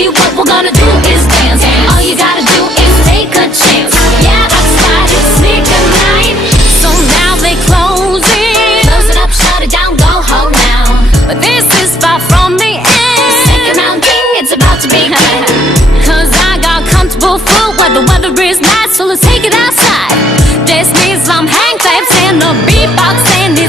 tell you what we're gonna do is dance. All you gotta do is take a chance. Yeah, outside it's sneaker night, so now they close it. Close it up, shut it down, go home now. But this is far from the end. Second round king, it's about to begin. Cause I got comfortable footwear, the weather is nice, so let's take it outside. This means I'm hang claps and the beatbox and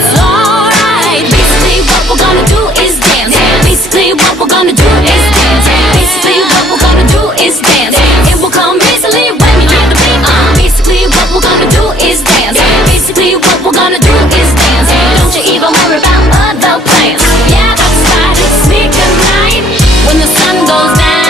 When the sun goes down,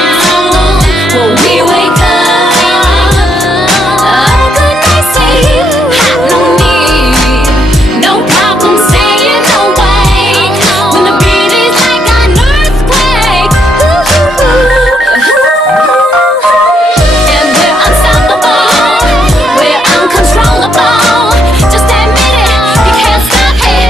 we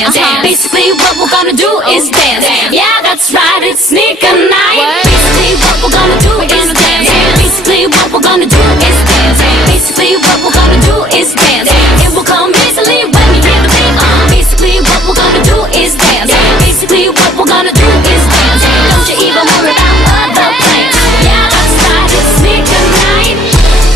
dance. Uh -huh. Basically, what we're gonna do is oh, dance. Yeah, that's right, it's sneaker night. What?